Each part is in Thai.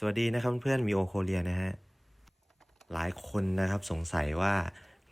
สวัสดีนะครับเพื่อนมีโอโคเรียนะฮะ หลายคนนะครับสงสัยว่า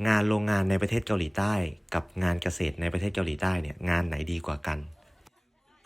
งานโรงงานในประเทศเกาหลีใต้ กับงานเกษตรในประเทศเกาหลีใต้เนี่ยงานไหนดีกว่ากัน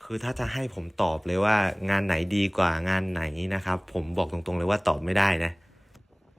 คือถ้าจะให้ผมตอบเลยว่างานไหนดีกว่างานไหนนะครับ ผมบอกตรงๆเลยว่าตอบไม่ได้นะ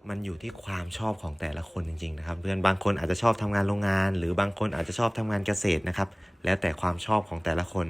มันอยู่ที่ความชอบของแต่ละคนจริงๆนะครับ เพื่อนบางคนอาจจะชอบทำงานโรงงาน หรือบางคนอาจจะชอบทำงานเกษตรนะครับ แล้วแต่ความชอบของแต่ละคน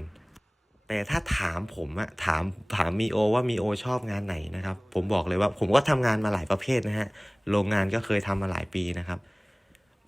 แต่ถ้าถามผมอะถามถามมีโอว่ามีโอชอบงานไหนนะครับ ผมบอกเลยว่าผมก็ทำงานมาหลายประเภทนะฮะโรงงานก็เคยทำมาหลายปีนะครับ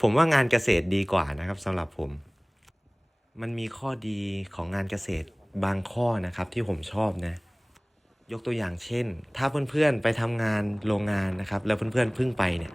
ผมว่างานเกษตรดีกว่านะครับสำหรับผม มันมีข้อดีของงานเกษตรบางข้อนะครับที่ผมชอบนะยกตัวอย่างเช่น ถ้าเพื่อนๆไปทำงานโรงงานนะครับ แล้วเพื่อนๆเพิ่งไปเนี่ย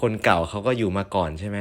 คนเก่าเขาก็อยู่มาก่อนใช่ไหม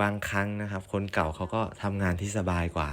บางครั้งนะครับ คนเก่าเขาก็ทำงานที่สบายกว่า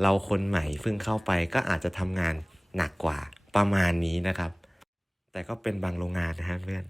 เราคนใหม่เพิ่งเข้าไปก็อาจจะทำงานหนักกว่าประมาณนี้นะครับ แต่ก็เป็นบางโรงงานนะฮะเพื่อน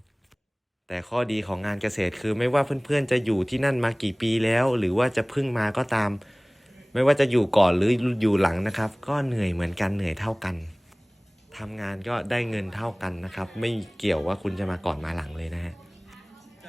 แต่ข้อดีของงานเกษตรคือไม่ว่าเพื่อนๆจะอยู่ที่นั่นมากี่ปีแล้ว หรือว่าจะเพิ่งมาก็ตาม ไม่ว่าจะอยู่ก่อนหรืออยู่หลังนะครับ ก็เหนื่อยเหมือนกันเหนื่อยเท่ากันทำงานก็ได้เงินเท่ากันนะครับ ไม่เกี่ยวว่าคุณจะมาก่อนมาหลังเลยนะฮะ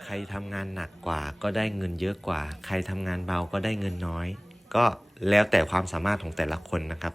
ใครทำงานหนักกว่าก็ได้เงินเยอะกว่า ใครทำงานเบาก็ได้เงินน้อย ก็ แล้วแต่ความสามารถของแต่ละคนนะครับ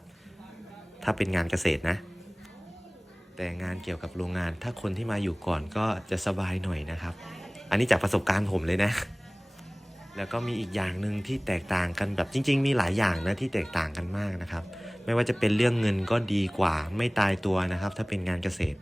ถ้าเป็นงานเกษตรนะ แต่งานเกี่ยวกับโรงงาน ถ้าคนที่มาอยู่ก่อนก็จะสบายหน่อยนะครับ อันนี้จากประสบการณ์ผมเลยนะ แล้วก็มีอีกอย่างหนึ่งที่แตกต่างกันแบบจริง ๆ มีหลายอย่างนะที่แตกต่างกันมากนะครับ ไม่ว่าจะเป็นเรื่องเงินก็ดีกว่าไม่ตายตัวนะครับ ถ้าเป็นงานเกษตร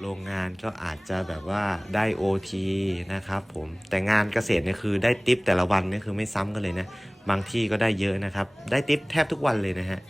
โรงงานก็อาจจะแบบว่าได้ OT นะครับผมแต่งานเกษตรเนี่ยคือได้ติปแต่ละวันเนี่ยคือไม่ซ้ำกันเลยนะบางที่ก็ได้เยอะนะครับ ได้ติปแทบทุกวันเลยนะฮะ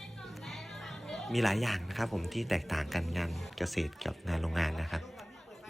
มีหลายอย่างนะครับผมที่แตกต่างกันงานเกษตรกับงานโรงงานนะครับ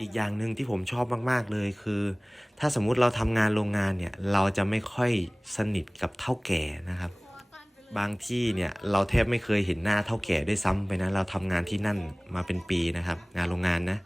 อีกอย่างหนึ่งที่ผมชอบมาก ๆ เลยคือ ถ้าสมมุติเราทำงานโรงงานเนี่ยเราจะไม่ค่อยสนิทกับเท่าแก่นะครับ บางที่เนี่ยเราแทบไม่เคยเห็นหน้าเท่าแก่ด้วยซ้ำไปนะเราทำงานที่นั่นมาเป็นปีนะครับ งานโรงงานนะ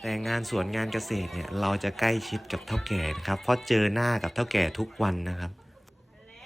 แต่งานสวนงานเกษตรเนี่ยเราจะใกล้ชิดกับเท่าแก่นะครับเพราะเจอหน้ากับเท่าแก่ทุกวันนะครับ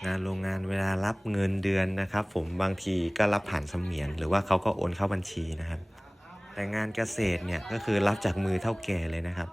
งานโรงงานเวลารับเงินเดือนนะครับ ผมบางทีก็รับผ่านเสมียน หรือว่าเขาก็โอนเข้าบัญชีนะครับ แต่งานเกษตรเนี่ยก็คือรับจากมือเท่าแก่เลยนะครับ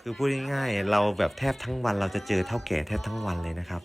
คือพูดง่ายๆเราแบบแทบทั้งวัน เราจะเจอเท่าแก่แทบทั้งวันเลยนะครับ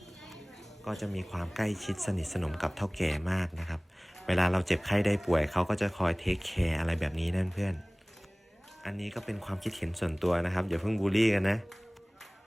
ก็จะมีความใกล้ชิดสนิทสนมกับเท่าแก่มากนะครับ เวลาเราเจ็บไข้ได้ป่วยเขาก็จะคอยเทคแคร์อะไรแบบนี้นั่นเพื่อน อันนี้ก็เป็นความคิดเห็นส่วนตัวนะครับอย่าเพิ่งบูลลี่กันนะ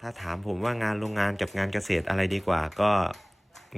ถ้าถามผมว่างานโรงงานกับงานเกษตรอะไรดีกว่า ก็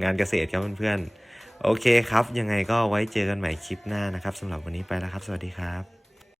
งานเกษตรครับเพื่อนๆโอเคครับ ยังไงก็ไว้เจอกันใหม่คลิปหน้านะครับสำหรับวันนี้ไปแล้วครับ สวัสดีครับ